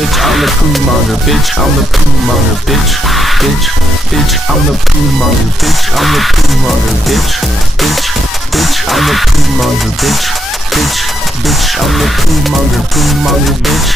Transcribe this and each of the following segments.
bitch, I'm the poo monger, bitch, I'm the poo monger, bitch, bitch, bitch, I'm the poo monger, bitch, I'm the poo monger, bitch, bitch, bitch, I'm the poo monger, bitch, bitch, bitch, I'm the poo monger, poo monger, bitch,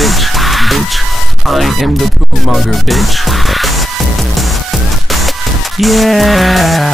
bitch, bitch, I am the poo monger, bitch. Yeah.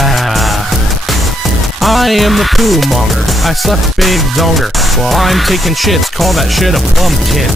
Am the poo monger. I suck big donger while I'm taking shits. Call that shit a pumpkin.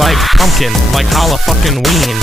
Like pumpkin, like hollow fucking ween.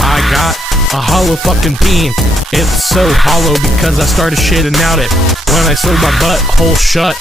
I got a hollow fucking bean. It's so hollow because I started shitting out it when I sewed my butt butthole shut.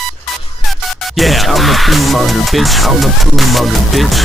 Yeah. I'm the poo monger, bitch, I'm the poo monger, bitch,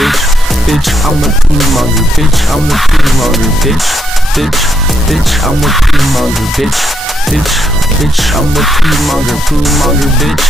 bitch, bitch, I'm the poo monger, bitch, I'm the poo monger, bitch, bitch, bitch, I'm the poo monger, bitch, bitch, bitch, I'm the poo monger, poo monger, bitch,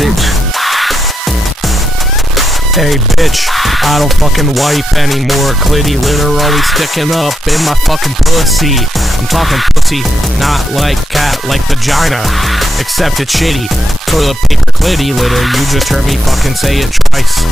bitch. Hey bitch, I don't fucking wipe anymore. Clitty litter always sticking up in my fucking pussy. I'm talking pussy, not like cat, like vagina. Except it's shitty. Toilet paper clitty litter, you just heard me fucking say it twice.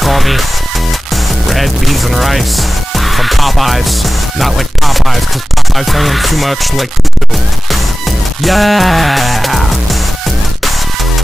Call me red beans and rice from Popeyes. Not like Popeyes, cause Popeyes sounds too much like poo. Yeah!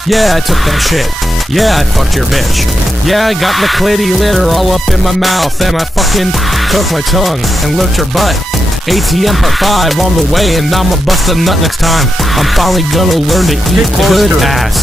Yeah, I took that shit. Yeah, I fucked your bitch. Yeah, I got the clitty litter all up in my mouth, and I fucking took my tongue and licked her butt. ATM part 5 on the way, and I'ma bust a nut next time. I'm finally gonna learn to eat good to ass.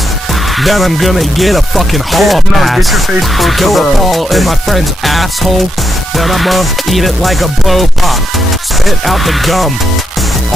Then I'm gonna get a fucking hall no, pass. get your face close Go up all in my friend's asshole. Then I'ma eat it like a blow pop. Spit out the gum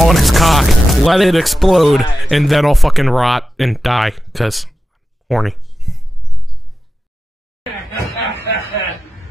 on his cock. Let it explode, and then I'll fucking rot and die, cause horny.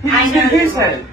I know.